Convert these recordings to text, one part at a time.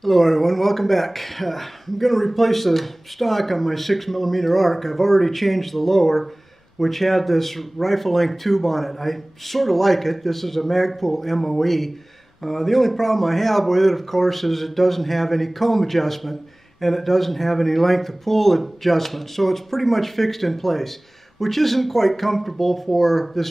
Hello everyone, welcome back. Uh, I'm going to replace the stock on my 6mm arc. I've already changed the lower, which had this rifle length tube on it. I sort of like it. This is a Magpul MOE. Uh, the only problem I have with it, of course, is it doesn't have any comb adjustment and it doesn't have any length of pull adjustment. So it's pretty much fixed in place, which isn't quite comfortable for this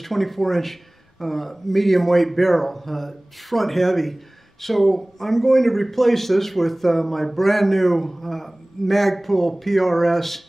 24 inch uh, medium weight barrel. Uh, front heavy. So I'm going to replace this with uh, my brand new uh, Magpul PRS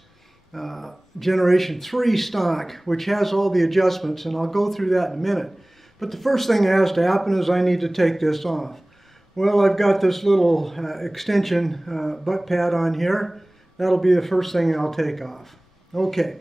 uh, Generation 3 stock, which has all the adjustments, and I'll go through that in a minute. But the first thing that has to happen is I need to take this off. Well, I've got this little uh, extension uh, butt pad on here. That'll be the first thing I'll take off. Okay.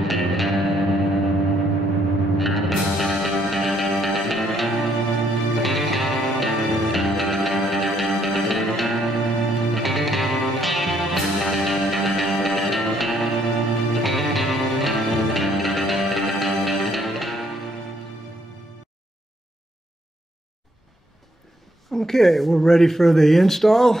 Okay, we're ready for the install.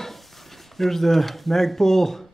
Here's the Magpul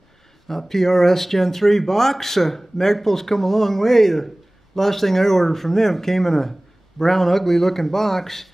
uh, PRS Gen 3 box. Uh, Magpul's come a long way. The last thing I ordered from them came in a brown, ugly looking box.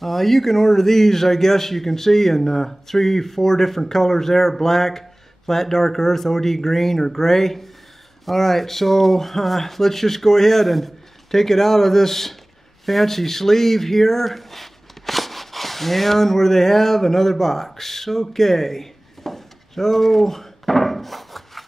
Uh, you can order these, I guess you can see, in uh, three, four different colors there. Black, flat dark earth, OD green, or gray. Alright, so uh, let's just go ahead and take it out of this fancy sleeve here. And where they have another box. Okay, so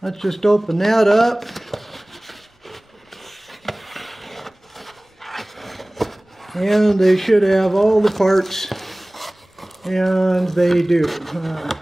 let's just open that up. And they should have all the parts, and they do. Uh,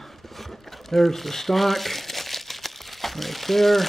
there's the stock right there.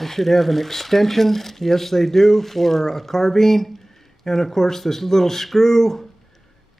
They should have an extension. Yes, they do for a carbine. And of course, this little screw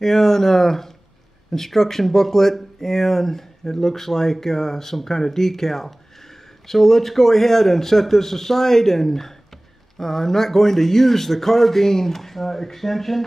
and instruction booklet and it looks like uh, some kind of decal. So let's go ahead and set this aside and uh, I'm not going to use the carbine uh, extension.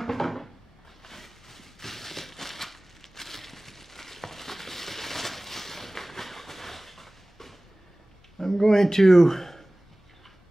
I'm going to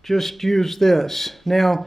just use this. Now,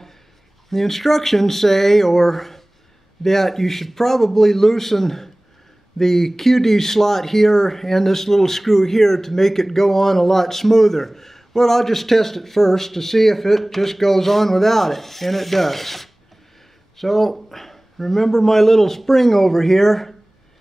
the instructions say, or that you should probably loosen the QD slot here and this little screw here to make it go on a lot smoother. Well, I'll just test it first to see if it just goes on without it, and it does. So, remember my little spring over here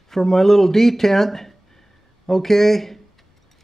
for my little detent, okay?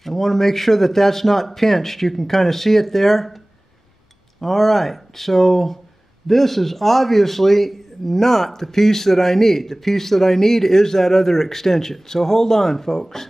I want to make sure that that's not pinched. You can kind of see it there. All right, so this is obviously not the piece that I need. The piece that I need is that other extension. So hold on, folks.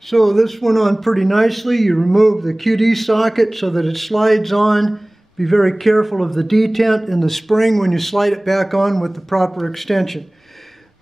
So this went on pretty nicely. You remove the QD socket so that it slides on. Be very careful of the detent in the spring when you slide it back on with the proper extension.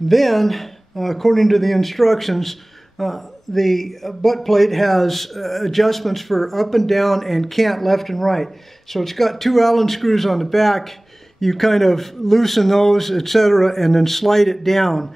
Then, uh, according to the instructions, uh, the butt plate has uh, adjustments for up and down and cant left and right. So it's got two Allen screws on the back you kind of loosen those, etc., and then slide it down.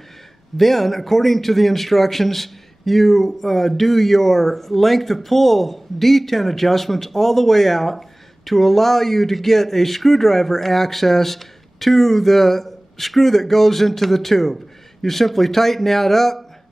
Then, according to the instructions, you uh, do your length of pull detent adjustments all the way out to allow you to get a screwdriver access to the screw that goes into the tube. You simply tighten that up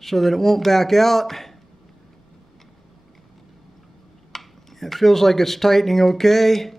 so that it won't back out. It feels like it's tightening okay.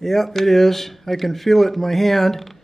Yep, it is. I can feel it in my hand.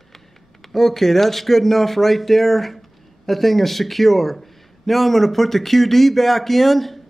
Okay, that's good enough right there. That thing is secure. Now I'm going to put the QD back in.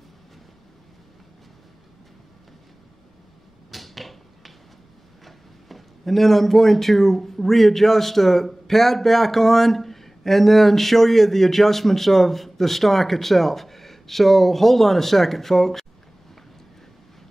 And then I'm going to readjust the pad back on and then show you the adjustments of the stock itself. So hold on a second, folks.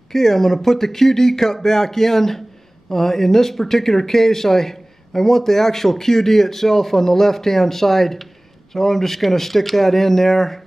Okay, I'm going to put the QD cup back in uh, in this particular case, I, I want the actual QD itself on the left-hand side. So I'm just going to stick that in there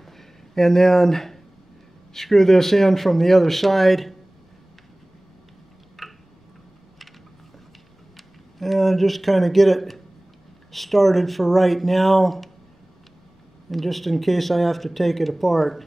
and then screw this in from the other side. and just kind of get it started for right now and just in case I have to take it apart.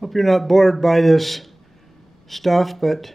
Hope you're not bored by this stuff, but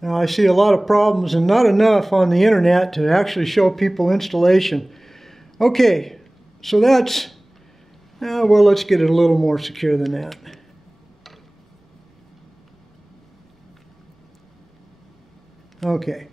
now I see a lot of problems and not enough on the internet to actually show people installation. Okay, so that's, uh, well, let's get it a little more secure than that. Okay,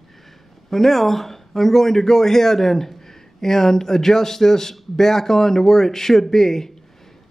well now I'm going to go ahead and, and adjust this back on to where it should be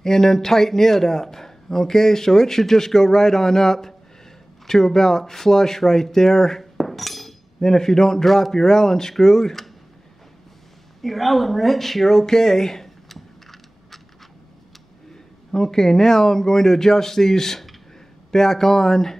and then tighten it up. Okay, so it should just go right on up to about flush right there. Then if you don't drop your Allen screw, your Allen wrench, you're okay. Okay, now I'm going to adjust these back on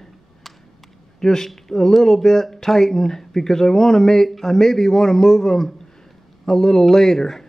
just a little bit tighten because I want to make I maybe want to move them a little later.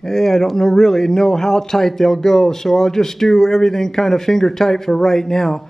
Hey, I don't know really know how tight they'll go, so I'll just do everything kind of finger tight for right now.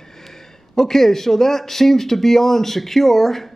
Okay, so that seems to be on secure.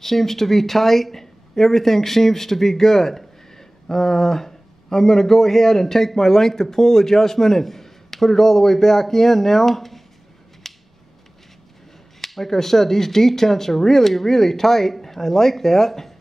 Seems to be tight. Everything seems to be good. Uh, I'm going to go ahead and take my length of pull adjustment and put it all the way back in now. Like I said, these detents are really, really tight. I like that.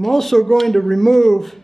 I'm also going to remove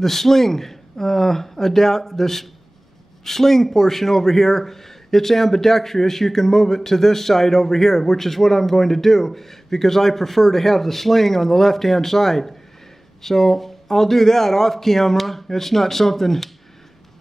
the sling uh, adapt this sling portion over here. It's ambidextrous. You can move it to this side over here, which is what I'm going to do because I prefer to have the sling on the left-hand side. So I'll do that off camera. It's not something,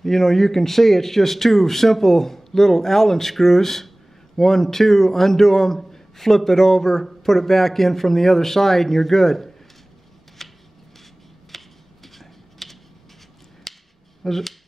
you know, you can see. It's just two simple little Allen screws. One, two, undo them, flip it over, put it back in from the other side, and you're good.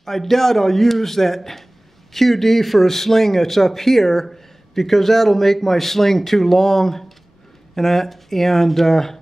I doubt I'll use that QD for a sling that's up here because that'll make my sling too long. And, I, and uh,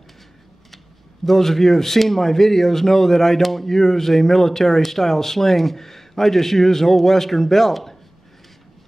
those of you who have seen my videos know that I don't use a military style sling. I just use an old western belt.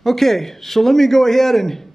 Okay, so let me go ahead and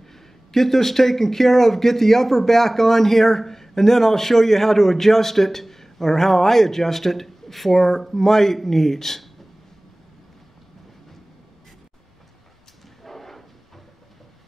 get this taken care of, get the upper back on here, and then I'll show you how to adjust it, or how I adjust it for my needs.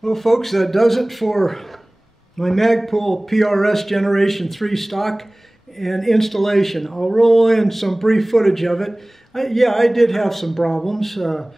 Well folks, that does it for my Magpul PRS Generation 3 stock and installation. I'll roll in some brief footage of it. I, yeah, I did have some problems. Uh,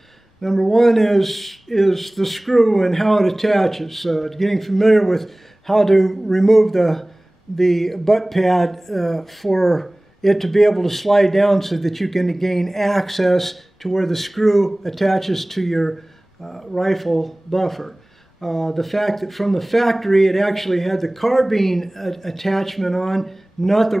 Number one is, is the screw and how it attaches. Uh, getting familiar with how to remove the, the butt pad uh, for it to be able to slide down so that you can gain access to where the screw attaches to your uh, rifle buffer. Uh, the fact that from the factory it actually had the carbine attachment on, not the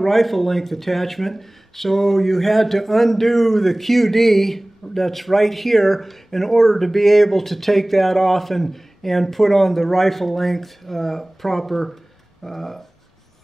rifle length attachment. So you had to undo the QD that's right here in order to be able to take that off and, and put on the rifle length uh, proper uh,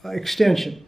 extension.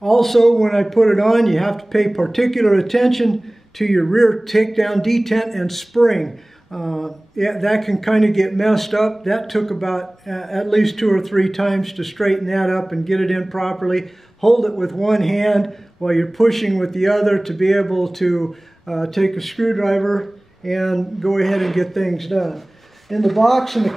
Also, when I put it on, you have to pay particular attention to your rear takedown detent and spring. Uh, yeah, that can kind of get messed up. That took about uh, at least two or three times to straighten that up and get it in properly. Hold it with one hand while you're pushing with the other to be able to uh, take a screwdriver and go ahead and get things done. In the box and the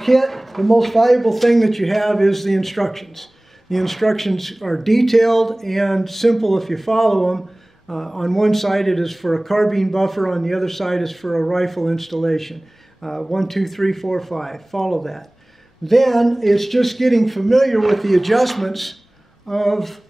kit, the most valuable thing that you have is the instructions. The instructions are detailed and simple if you follow them. Uh, on one side it is for a carbine buffer, on the other side is for a rifle installation. Uh, one, two, three, four, five. Follow that. Then it's just getting familiar with the adjustments of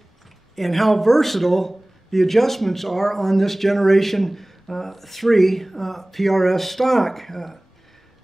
and how versatile the adjustments are on this generation uh, 3 uh, PRS stock. Uh,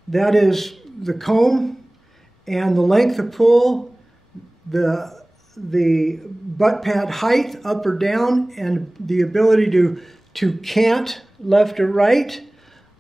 that is the comb and the length of pull, the, the butt pad height up or down, and the ability to, to cant left or right.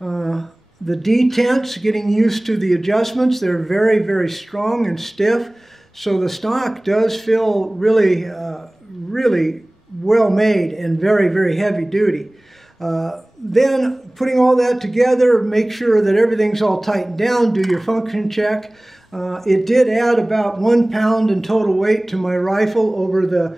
Uh, the detents, getting used to the adjustments. They're very, very strong and stiff. So the stock does feel really, uh, really well made and very, very heavy duty. Uh, then putting all that together, make sure that everything's all tightened down, do your function check. Uh, it did add about one pound in total weight to my rifle over the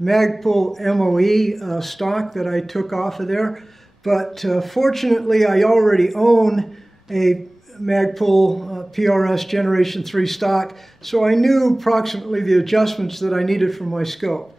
Magpul MOE uh, stock that I took off of there. But uh, fortunately, I already own a Magpul uh, PRS Generation 3 stock, so I knew approximately the adjustments that I needed for my scope.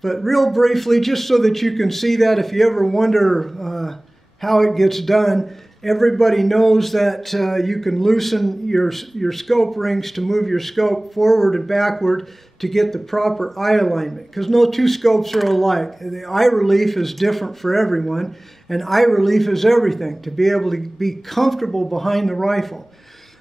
But real briefly, just so that you can see that if you ever wonder uh, how it gets done, everybody knows that uh, you can loosen your, your scope rings to move your scope forward and backward to get the proper eye alignment because no two scopes are alike. The eye relief is different for everyone and eye relief is everything to be able to be comfortable behind the rifle.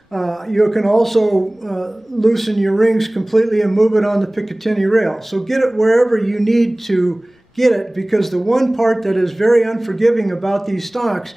Uh, you can also uh, loosen your rings completely and move it on the Picatinny rail. So get it wherever you need to get it because the one part that is very unforgiving about these stocks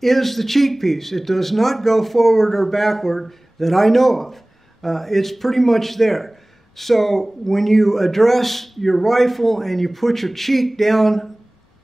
is the cheek piece. It does not go forward or backward that I know of. Uh, it's pretty much there. So when you address your rifle and you put your cheek down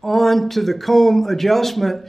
onto the comb adjustment,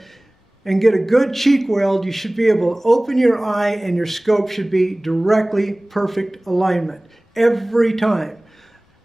and get a good cheek weld, you should be able to open your eye and your scope should be directly perfect alignment every time.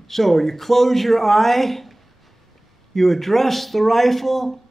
So you close your eye, you address the rifle,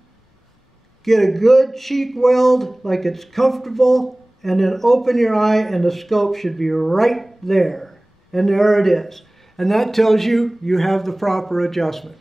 get a good cheek weld like it's comfortable, and then open your eye and the scope should be right there. And there it is. And that tells you you have the proper adjustment.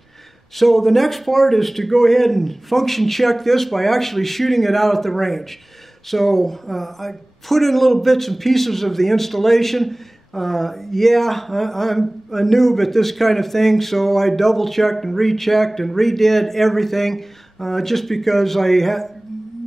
So the next part is to go ahead and function check this by actually shooting it out at the range. So uh, I put in little bits and pieces of the installation. Uh, yeah, I, am a noob at this kind of thing, so I double checked and rechecked and redid everything uh, just because I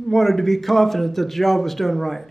wanted to be confident that the job was done right.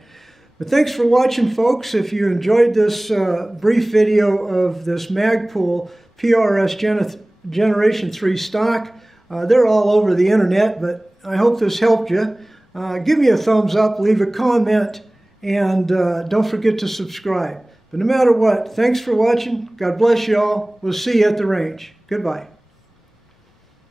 But thanks for watching, folks. If you enjoyed this uh, brief video of this Magpul PRS Gen Generation 3 stock. Uh, they're all over the internet, but I hope this helped you. Uh, give me a thumbs up, leave a comment, and uh, don't forget to subscribe. But no matter what, thanks for watching. God bless you all. We'll see you at the range. Goodbye.